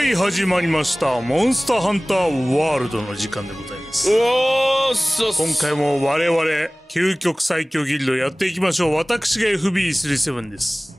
はい始まりました。モンスターハンターワールドの時間でございます。おーそ今回も我々究極最強ギルドやっていきましょう。私が FB37 です。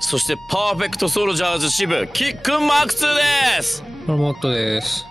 そしてパーフェクトソルジャーズ支部キックンマーク2です。ロモットです。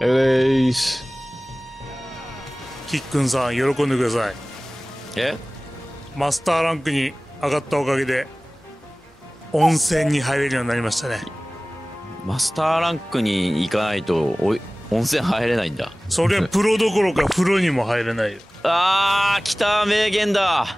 えーす。キックンさん喜んでください。え？マスターランクに上がったおかげで温泉に入れるようになりましたねマスターランクに行かないとおい温泉入れないんだ。そりゃプロどころか風呂にも入れないよ。あー来た名言だ。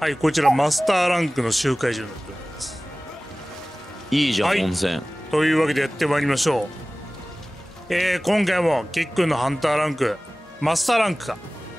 はいこちらマスターランクの集会所になっております。いいじゃん、はい。温泉。というわけでやってまいりましょう。えー、今回もキックンのハンターランクマスターランクか。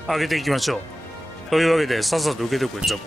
上げていきましょう。というわけでさっさと受けてこいザコ。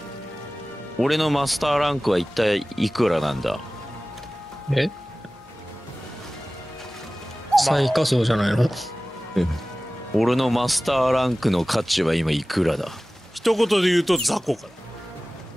俺のマスターランクは一体いくらなんだ？え？最下層じゃないの？俺のマスターランクの価値は今いくらだ？一言で言うとザコか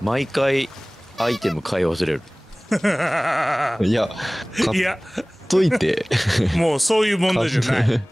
毎回アイテム買い忘れる。いや、買っらいやといて。もうそういう問題じゃない。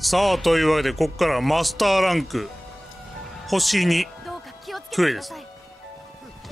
さあというわけでここからはマスターランク星2どうか気をつけてください。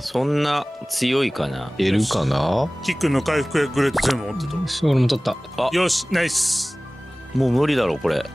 そんな強いかな？得るかな？キックンの回復薬グレート全部持ってた。俺も取った。よしナイス。もう無理だろこれ。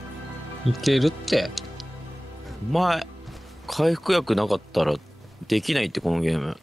いけるって。お前回復薬なかったらできないってこのゲーム。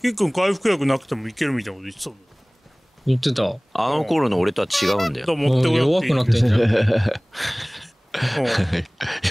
キックン回復薬なくてもいけるみたいなこと言ってたん。だ言ってた。あの頃の俺とは違うんだよ。だから持ってこな弱くなってんじゃん。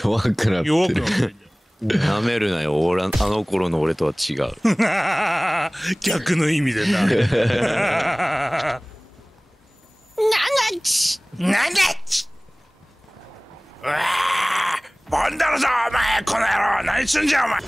弱くなって弱くなる。ってんじなめるなよ俺あの頃の俺とは違う。逆の意味でな。なんだち。なんだち。うわー。ボンダルぞお前この野郎。何すんじゃお前。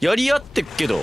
やり合ってっけど。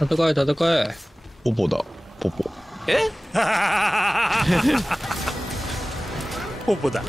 戦え戦え。ポポだ。ポポ。え？ポポだ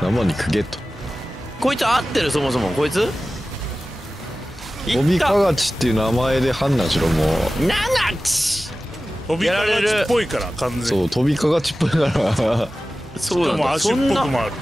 生肉ゲット。こいつ合ってるそもそもこいつ？い飛びったかがちっていう名前で判断しろ、もう。ナナチ飛びかがちっぽいから完全にそう、飛びかがちっぽいから。そうなんだでも足っそんなぽくもある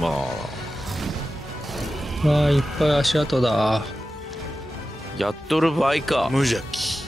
まあわあ、いっぱい足跡だ。やっとる場合か無邪気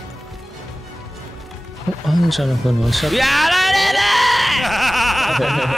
おアンジャの方の足跡。や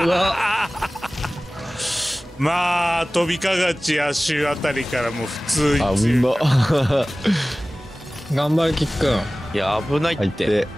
うわ、まあ飛びかがち足あたりからもう普通あ、に強いうんだ。頑張れキックン。いや危ないってて。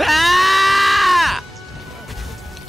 あ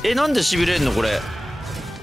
ーえなんでしびれんのこれ？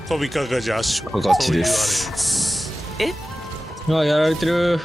飛びかがち足かがちですそういうあやられてる。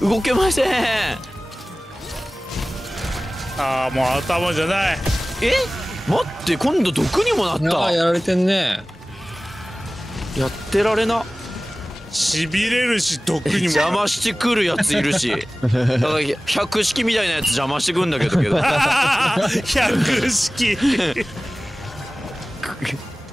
動けませんああもう頭じゃないえ？待って今度毒にもなったああ、やられてんね。やってられな。しびれるし毒にも。邪魔してくるやついるし。だから百式みたいなやつ邪魔してくんだけどけど。百式。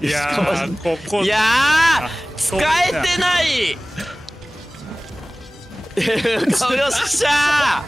いやーここ。いやー使えてない。よっしゃ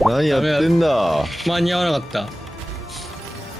何やってんだ。間に合わなかった。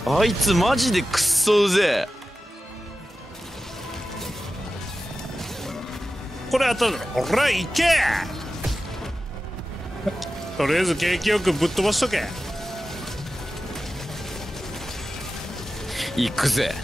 ーあいつマジでクッソうぜこれ当たるのほら行け。とりあえず景気よくぶっ飛ばしとけ。え行くぜ。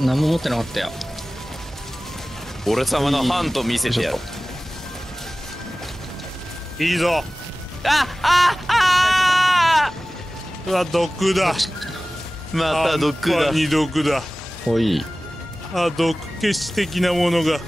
何も持ってなかったよ。俺様のハント見せてやる。いいぞ。あああうわ毒だ。ーまた毒だ。半端に毒だ。ほい。あ毒消し的なものが。し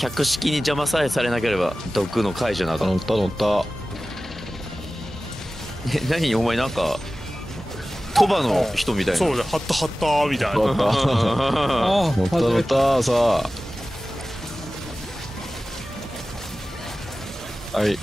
百式に邪魔さえされなければ毒の解除など乗った乗った。え何？お前なんか鳥羽の人みたいなそうだハッタハッタみたいな乗った。ああ、乗った。乗ったた。さあ。はい。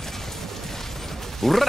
うら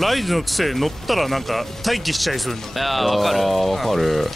ライズのくせ乗ったらなんか待機しちゃいするのああわかるわかる。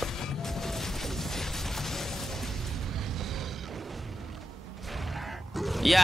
いや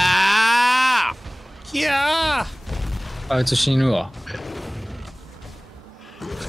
いやあいつ死ぬわ。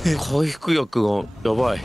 ー 回復薬がやばい。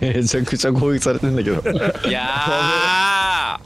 めちゃくちゃ攻撃されてんだけど。いや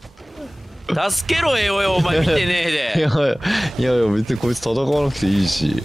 ー。助けろよよお前見てねえで。いやいやいや別にこいつ戦わなくていいし。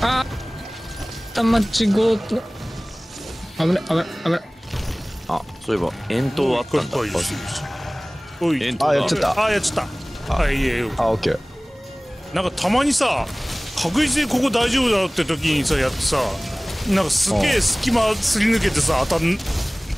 あたまちごと。危ね危ね危ねあそういえば遠投はあったんだ。遠投あやっちゃった。あやっちゃった。はいいいよ。あオッケーなんかたまにさ確実にここ大丈夫だろって時にさやってさなんかすげえ隙間すり抜けてさ当たん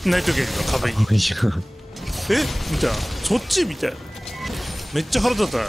ない時あるよ壁に。え？みたいな。そっち？みたいな。めっちゃ腹立ったね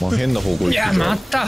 まあ変な方向行っていやた。また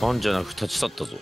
バンじゃなく立ち去ったぞ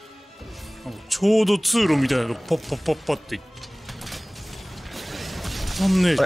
ちょうど通路みたいなのパッパッパッパっていあんねえ。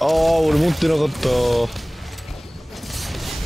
ああー俺持ってなかった。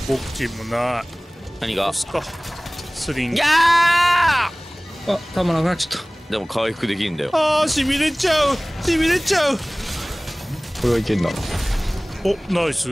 僕チームない。何が？どうすか。スリング。いやあ弾なくなっちゃっーでも回復できるんだよ。あーしびれちゃう。しびれちゃう。これはいけんだな。おナイス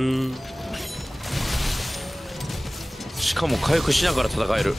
しかも回復しながら戦える。た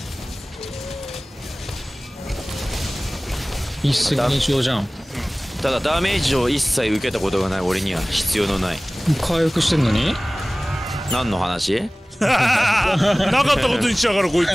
一石二鳥じゃん。ただダメージを一切受けたことがない俺には必要のない。回復してんのに？何の話？なかったことにしやがるこいつ。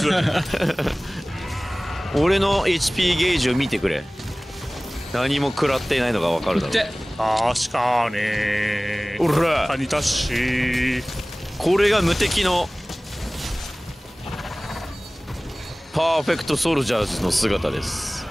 俺の HP ゲージを見てくれ。何も食らっていないのが分かるだろであしかねおら。カニタッシーこれが無敵のパーフェクトソルジャーズの姿です。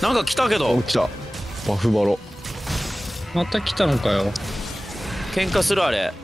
なんか来たけおど来た。バフバロ。また来たのかよ。喧嘩するあれ。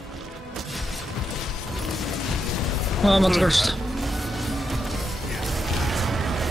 あー間違えちゃっ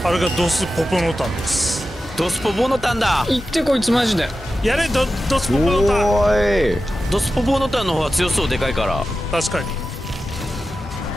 あれがドスポポノタンです。ドスポボノタンだ。た行ってこいつマジで。やれドドスポポノタン。おーい。ドスポボノタンの方が強そうでかいから。確かに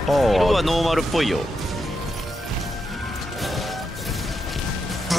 色あはノーマルっぽいよ。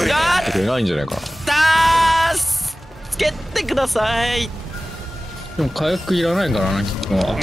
いやあこれないんじゃないか。なったーす！つけてください。でも回復いらないからなキックは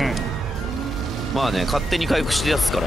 まあね勝手に回復してやつから。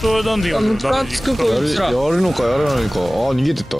それなんでやるいつら。やるのかやらないのか。あー逃げてった。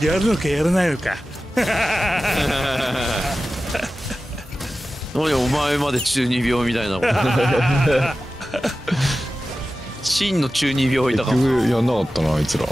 やるのかやらないのか何お前まで中二病みたいな 真の中二病いた結かも。局やんなかったなあいつら。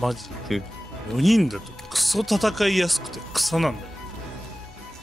マジ4人だとクソ戦いやすくて草なんだ。よ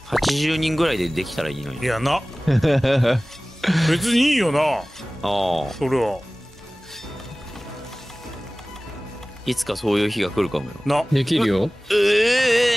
80人ぐらいでできたらいいのに。いやな。別にいいよな。ああ。それは。いつかそういう日が来るかもよ。な。できるよ。うえ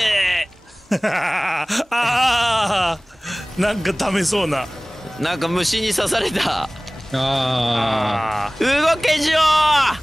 ああなんかダメそうな。ーなんか虫に刺された。ああ動けじょー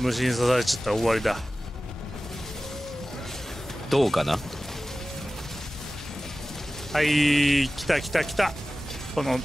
虫に刺されちゃったら終わりだ。どうかな？はい来た来た来た。この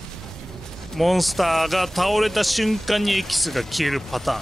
モンスターが倒れた瞬間にエキスが消えるパターン。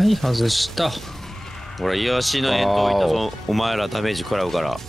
あはい外したほらイワシの円と置いたぞ。お前らダメージ食らうから。あり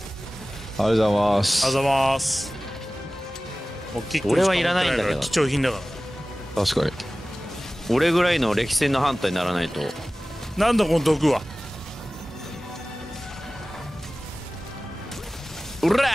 がとうございまあすざますもうキック俺はいらないんだけど。貴重品だから。確かに。俺ぐらいの歴戦のハンターにならないと。なんだこの毒は。うら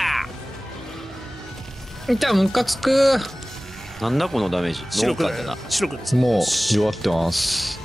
いたムカつく。ーなんだこのダメージ。白くだよな。白くです。もう弱ってます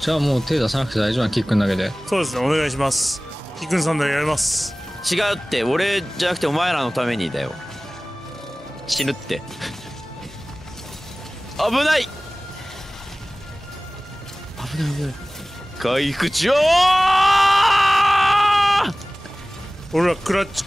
じゃあもう手出さなくて大丈夫なキックんだけで。そうですねお願いします。キックンさんでやります。違うって俺じゃなくてお前らのためにだよ。死ぬって。危ない。危ない危ない。回復中俺らクラッチ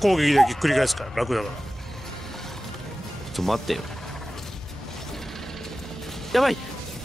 攻撃だけ繰り返すから楽だから。ちょっと待ってよ。やばい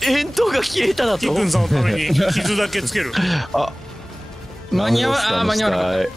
遠投が消えただと。キックンさんのために傷だけつける。間に合わあー間に合わなかっい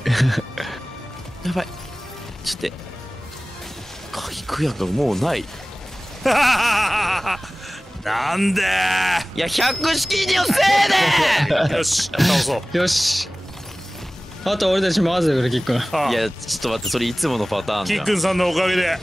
やばい。ちょっと待って火薬がもうない。い なんで？や百式のせいでよし倒そう。よし。あと俺たち回すでくれキック。ンあ。いやちょっと待ってそれいつものパターンキックンさんのおかげで。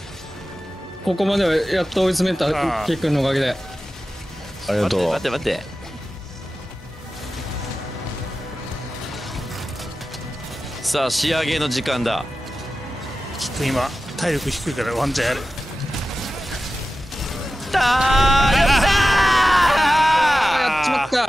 ここまではやっと追い詰めたああ。キックンのおかげでありがとう。待って待って待って。さあ仕上げの時間だ。キックン今体力低いからワンチャンやる。たーややっちまった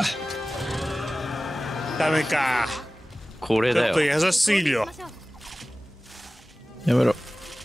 ダメか。これだよ。ちょっと優しすぎるよ。やめろ。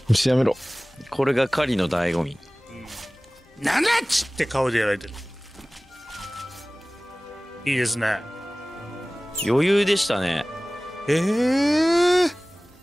虫やめろ。これが狩りの醍醐味。なん。だっちって顔でやられてるいいですね。余裕でしたね。えー、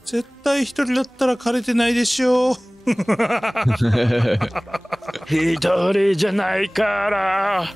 絶対一人だったら枯れてないでしょう。一人じゃないから。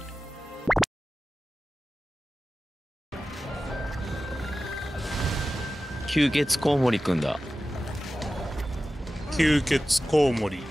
吸血コウモリくんだ。吸血コウモリ。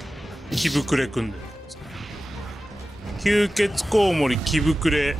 キブクレくんで吸血コウモリキブクレ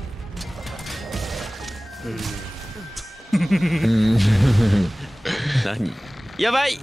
何？やばい。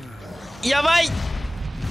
やばい。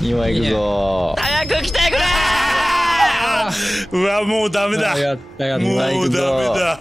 今行くぞ。早く来てくれうわもうダメだ。もうダメだ。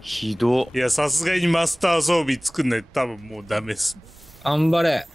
ひど。いやさすがにマスター装備作んないと多分もうダメっす。頑張れ。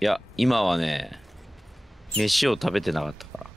いや今はね飯を食べてなかったから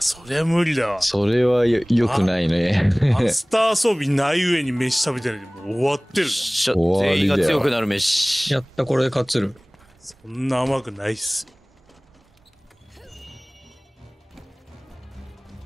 そりゃ無理だわ。それはよよくないね。マスター装備ない上に飯食べてないでもう終わってるなしょ終わりだよ。全員が強くなる飯。やったこれで勝つる。そんな甘くないっす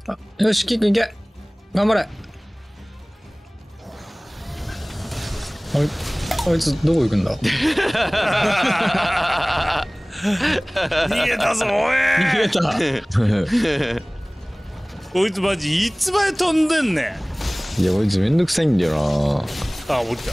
あよしキックンいけ。頑張れ。あいあいつどこ行くんだ？逃げたぞおい！逃げた こいつマジいつまで飛んでんねん。いやこいつめんどくさいんだよな。あ降りた。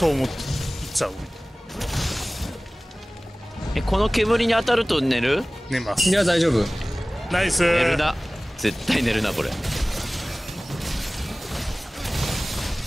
と思っていつは降りえこの煙に当たると寝る？た寝ます。いや大丈夫。ナイス。寝るな。絶対寝るなこれ。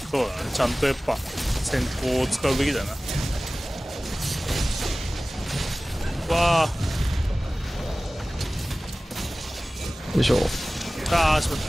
そうだね。ちゃんとやっぱ先行を使うべきだな。わあよいしょ。あーしまった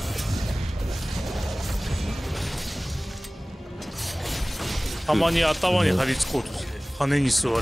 たまに頭に張り付こうとして羽に座る。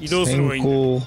移動すればいいんだ。おおおう。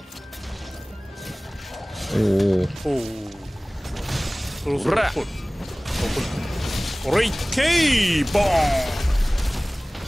そろそろほら。来これいっけーボー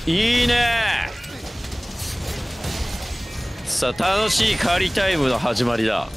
ン。いいねさあ楽しい狩りタイムの始まりだ。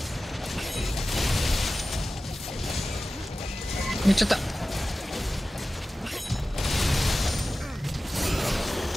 めっちゃった。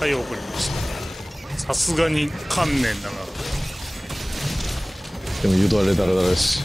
はい送りました。さすがに観念だな。でもよだれだらだらだし。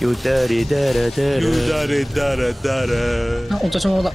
よだれだらだよだれだらだら。あ落とし物だ。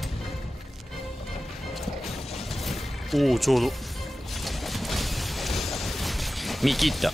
おおちょうど見切った。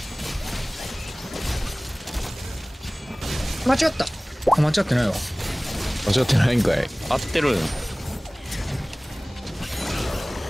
間違った。あ間違ってないわ。間違ってないんかい。合ってる。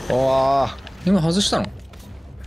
ああ今外したの？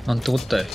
なんてこったい。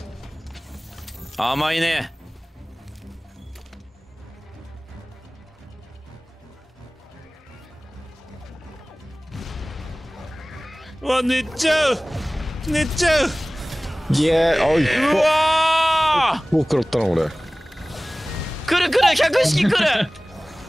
甘いね。うわ寝ちゃう。寝ちゃう。イエーイおい。うわわお食らったな俺。ー来る来る百式来る。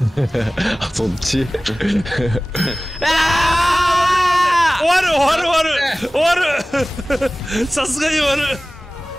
あそっち？あ終わる終わる終わる。終わる。さすがに終わる。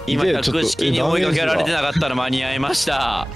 今百式に追いかけられてなかったら間に合いました。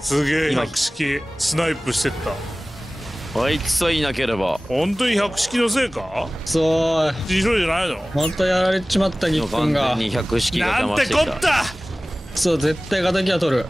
すげえ今百式。スナイプしてったあいつさえいなければ。本当に百式のせいか？そう。自称じゃないの？またやられちまったギックン完が全に百式がなんてこった！たそう絶対敵は取る。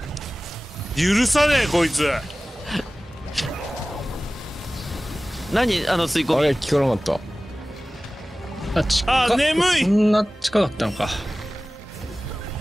許さねえこいつ。何？あの吸い込み。あれ聞かなかった。あ近っあ眠い！こんな近かったのか。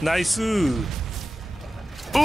ナイス。うら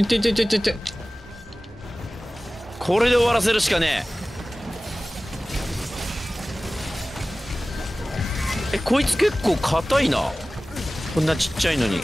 いっていっていっていってこれで終わらせるしかねえ。えこいつ結構硬いな。こんなちっちゃいのに。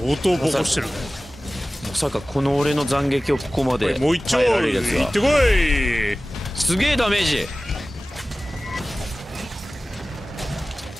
相当ボコしてるね。まさかこの俺の斬撃をここまでもう一丁耐えられるやつが行ってこい。すげえダメージ。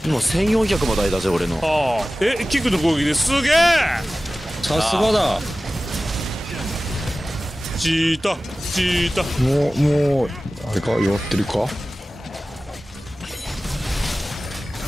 今1400までだぜ俺の。ああ。えキックの攻撃ですげえさすがだ。チータチータ。もうもうあれか弱ってるか？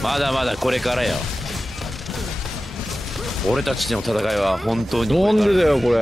まだまだこれからよ。俺たちの戦いは本当にこれからなんでだよこれ？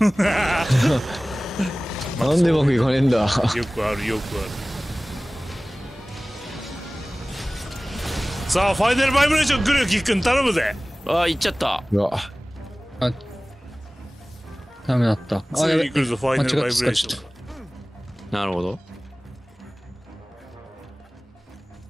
なんでうまくいかねえんだ？よくあるよくある。さあファイナルバイブレーション来るよキックン頼むぜああ行っちゃった。うわ。あダメだった。あついやべ。に来るぞファイナルバイブレーションなるほど。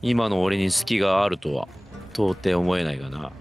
今の俺に隙があるとは到底思えないがな。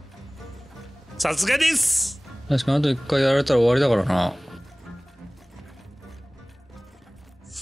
さすがです。確かにあと一回やられたら終わりだからな。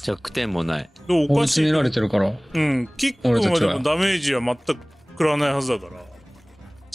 弱点もない。でもお追いかしい。な詰められてるから。うんキックン俺たちははでもダメージは全く食らわないはずだから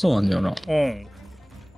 そうなんだよな。うん。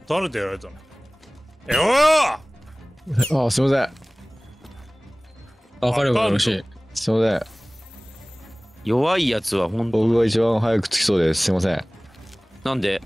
誰でやられたの？えおあすいません。分かればよろしい。すいません。弱いやつは本当。僕が一番早くつきそうです。すいません。なんで？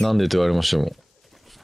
なんでと言われましても。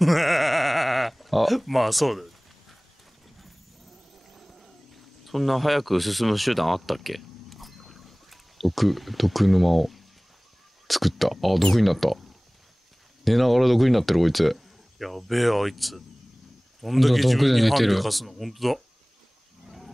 ー あ。まあそうだよ。そんな早く進む手段あったっけ？毒毒沼を作った。あ毒になった。寝ながら毒になってるこいつ。やべえあいつ。どんだけ自分にハンデ貸すの本当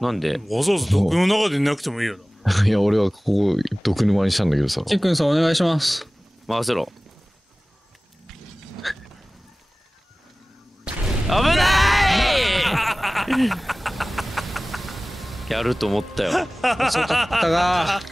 なんで？だわざわざ毒の中でいなくてもいいよな。いや俺はここ毒沼にしたんだけどさ。ちっくんさんお願いします。回せろ。危ない！やると思ったよ。遅かったが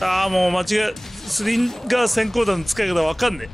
ああもう間違えスリンガー先行弾の使い方わかんね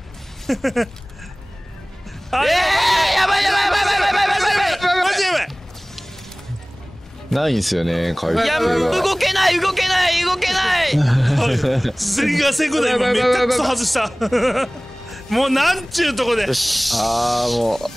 え。あえー、やばいやばいやばいやばいやばいやばいやばいマジやばいないんすよね回復いや動けない動けない動けないスリンガー先行弾今めったくそ外したもうなんちゅうとこでああもう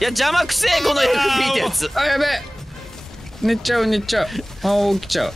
いや邪魔くせえこの FP ってやつあやべえ寝ちゃう寝ちゃうあ起きちゃう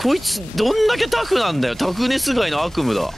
こいつどんだけタフなんだよ。タフネス界の悪夢だ。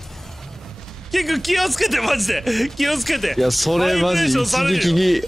結構気をつけてマジで。気をつけて。ういやそれマジ一撃に。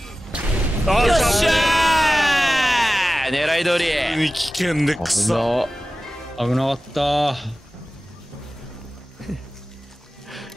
あよっしさゃー!狙い通り。に危険でく危さな。危なかった。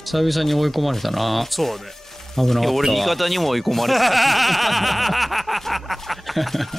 久々に追い込まれたな。そうね。危なかった。わ俺味方にも追い込まれた。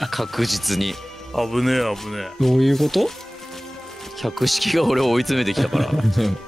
確実に。危ねえ危ねどういうこと？百式が俺を追い詰めてきたから。え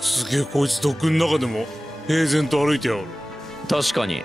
すげえこいつ毒の中でも平然と歩いてやがる。確かに。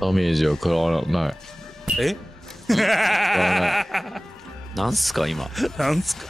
ダメージは食らわない。え？なんすか今？なんすか？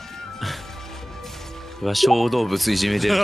うわ小動物いじめてる。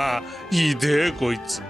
いいでこいつ。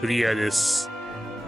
クリアです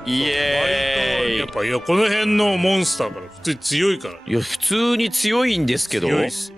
イエーやっぱいやこの辺のモンスターから普通に強いからイいや普通に強いんですけど。強いっすよ。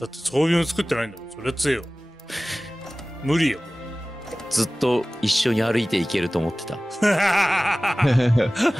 だって装備も作ってないんだもん。それは強いよ無理よ。ずっと一緒に歩いていけると思ってた。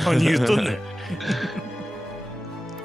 何言うとんね。ん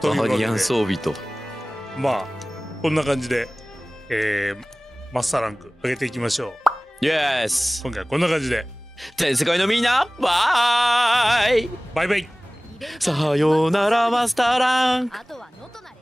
バーディアン装備と。まあこんな感じでえー、マスターランク上げていきましょう。イエス今回はこんな感じで全世界のみんなバイバイ。バイさようならマスターラン。クあとは野となり